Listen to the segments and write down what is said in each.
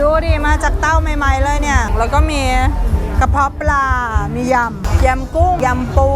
ดูดิมาจากเต้าใหม่ๆเลยเนี่ย แล้วก็มีกระเพาะปลา มียำ ยำกุ้ง ยำปู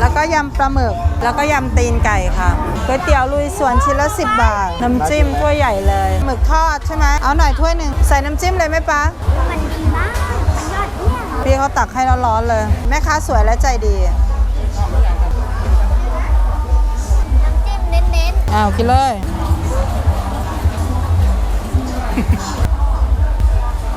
แล้วก็ยำปลาหมึก แล้วก็ยำตีนไก่ค่ะ ก๋วยเตี๋ยวลุยสวนชิ้นละ 10 บาท น้ำจิ้มถ้วยใหญ่เลย หมึกทอดใช่ไหม เอาหน่อยถ้วยหนึ่ง ใส่น้ำจิ้มเลยไหมป๊ามันดีมากมันยอดเยี่ยมพี่เขาตักให้ร้อนๆเลย แม่ค้าสวยและใจดีน้ำจิ้มเน้นอ้าวกินเลย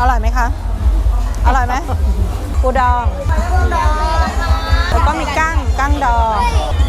อร่อยไหมคะ อร่อยไหมปูดองๆกุ้งดองแล้วก็มีกั้งกั้งดอง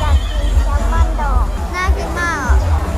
อยากกินแซลมอนดองน่ากินมาก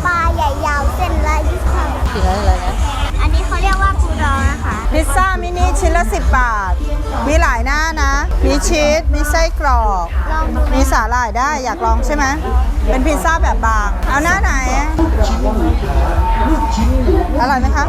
ปลาใหญ่ยาวเส้นละยี่สิบกินได้เลยนะอันนี้เขาเรียกว่าปูดองนะคะ พิซซ่ามินิชิ้นละ10 บาท มีหลายหน้านะ มีชีส มีไส้กรอกลองดูไหมมีสาหร่ายได้อยากลองใช่ไหม เป็นพิซซ่าแบบบาง เอาหน้าไหน อร่อยไหมคะ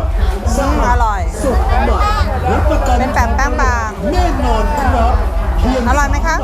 อร่อยไหมคะ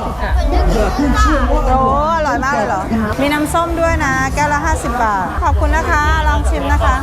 อย่าเพิ่งเชื่อว่าโอ้อร่อยมากเลยเหรอ มีน้ำส้มด้วยนะ แก้วละ 50 บาท ขอบคุณนะคะ ลองชิมนะคะ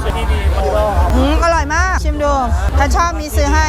อืมอร่อยมาก ชิมดู ถ้าชอบมีซื้อให้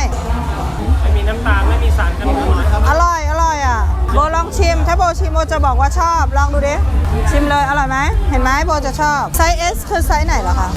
ไม่มีน้ำตาล ไม่มีสารกันบูดอร่อย อร่อยอะ โบลองชิม ถ้าโบชิมโบจะบอกว่าชอบ ลองดูดิ ชิมเลย อร่อยไหม เห็นไหมโบจะชอบ ไซส์ S คือไซส์ไหนเหรอคะ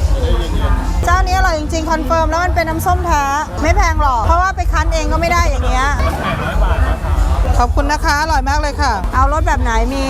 เจ้านี้อร่อยจริงๆ คอนเฟิร์มแล้วมันเป็นน้ำส้มแท้ ไม่แพงหรอก เพราะว่าไปคั้นเองก็ไม่ได้อย่างเงี้ย ขอบคุณนะคะ อร่อยมากเลยค่ะ เอารสแบบไหนมี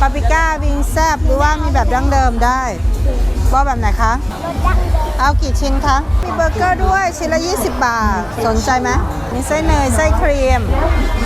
ปาปริก้าวิงแซบหรือว่ามีแบบดั้งเดิมได้ว่าแบบไหนคะรสดั้งเดิมเอากี่ชิ้นคะ มีเบอร์เกอร์ด้วยชิ้นละ 20 บาท สนใจไหมมีไส้เนยไส้ครีม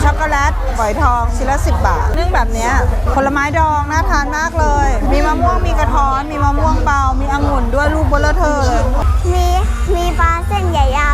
ช็อกโกแลตฝอยทองชิ้นละ 10 บาท นึ่งแบบเนี้ยผลไม้ดองน่าทานมากเลย มีมะม่วงมีกระท้อน มีมะม่วงเบามีองุ่นด้วยลูกเบลเลอร์เทอร์เลยมีมีปลาเส้นใหญ่ยาว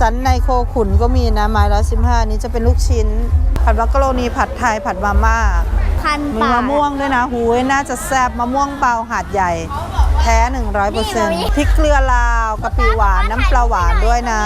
สันในโคขุนก็มีนะไม้ละสิบห้านี้จะเป็นลูกชิ้น ผัดมักกะโรนีผัดไทยผัดมาม่าพันมีปลามะม่วงด้วยนะหูยน่าจะแซ่บมะม่วงเบาหาดใหญ่ แท้100%พริกเกลือลาวกะปิหวานน้ำปลาหวานด้วยนะ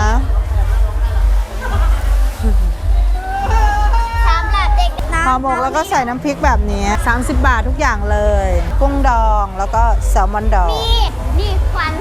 สำหรับเด็กนะห่อหมกแล้วก็ใส่น้ำพริกแบบนี้ 30 บาททุกอย่างเลย กุ้งดองแล้วก็แซลมอนดอง นี่นี่ควัน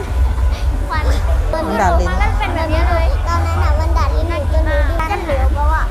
ควัน มันดัดลิ้นมันก็เป็นแบบนี้เลย ตอนนั้นน่ะมันดัดลิ้นหนูจนหนูดิ้นกันเหลวเพราะว่า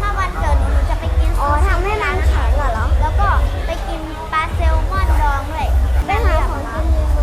ถ้าวันเกิดหนูหนูจะไปกินอ๋อทำให้ร้านแข็งเหรอ แล้วก็ไปกินปลาแซลมอนดองด้วยไปหาของกินมีไหม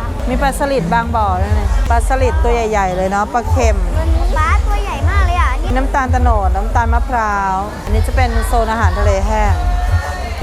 อะมีปลาสลิดบางบ่อด้วยนะปลาสลิดตัวใหญ่ๆเลยเนาะปลาเค็มมันปลาตัวใหญ่มากเลยอะนี่น้ำตาลตะโนดน้ำตาลมะพร้าวอันนี้จะเป็นโซนอาหารทะเลแห้ง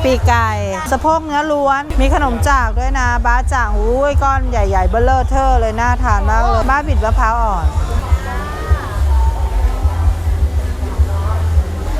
ปีกไก่ สะโพกเนื้อล้วน มีขนมจากด้วยนะ บ้าจ่างอุ้ยก้อนใหญ่ๆเบลเลอร์เทอร์เลยน่าทานมากเลย บ้าบิดมะพร้าวอ่อน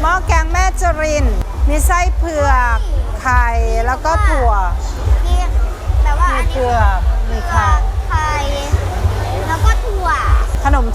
หม้อแกงแม่จริน มีไส้เผือก ไข่ แล้วก็ถั่วมีแบบว่ามีอันเผืนี้อก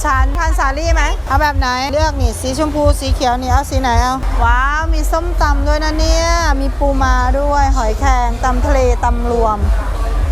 ชั้นทานสาลี่ไหมเอาแบบไหนเลือกนี่สีชมพูสีเขียวนี่เอาสีไหนเอาว้าวมีส้มตำด้วยนะเนี่ยมีปูมาด้วยหอยแครงตำทะเลตำรวม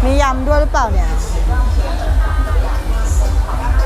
มียำด้วยหรือเปล่าเนี่ย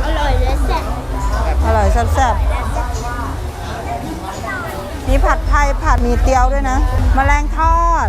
อร่อยเลยแซ่บอร่อยแซ่บๆ มีผัดไทยผัดหมีเตียวด้วยนะแมลงทอด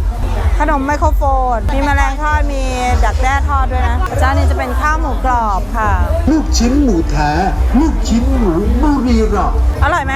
ขนมไมโครโฟน มีแมลงทอดมีดักแด้ทอดด้วยนะจานนี้จะเป็นข้าวหมูกรอบค่ะ ลูกชิ้นหมูแท้ลูกชิ้นหมูบุรีรัมย์อร่อยไหม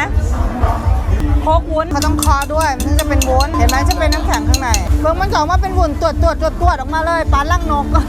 โคกวุ้นเขาต้องเคอด้วยมันถึงจะเป็นวุ้นเห็นไหมจะเป็นน้ำแข็งข้างในเบิ่งมันก็ออกมาเป็นวุ้นตรวจตรวจตรวจตรวจออกมาเลยปลาลังนกอ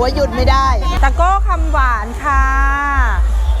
โอ้ยหยุดไม่ได้ตะโก้คำหวานค่ะ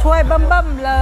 ถ้วยเบิ่มๆเล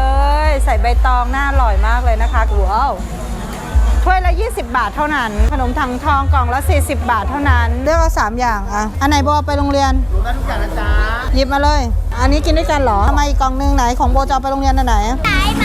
ย ใส่ใบตองน่าอร่อยมากเลยนะคะว้าวถ้วยละ 20 บาทเท่านั้น ขนมถังทองกล่องละ 40 บาทเท่านั้น เลือกเอาสามอย่างอะอันไหนโบเอาไปโรงเรียนดูได้ทุกอย่างนะจ๊ะหยิบมาเลย อันนี้กินด้วยกันเหรอทำไมอีกกล่องหนึงไหนของโบจะเอาไปโรงเรียนอันไหนไหนไหม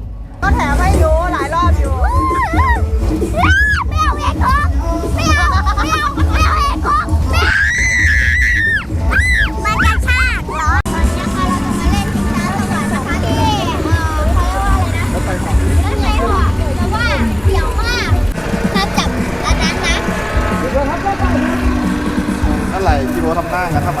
างกัทำไม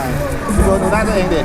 ดูดูหน้าตัวเองดิ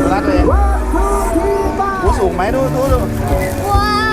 ดูหน้าตัวเอง สูงไหมดูดูดูว้า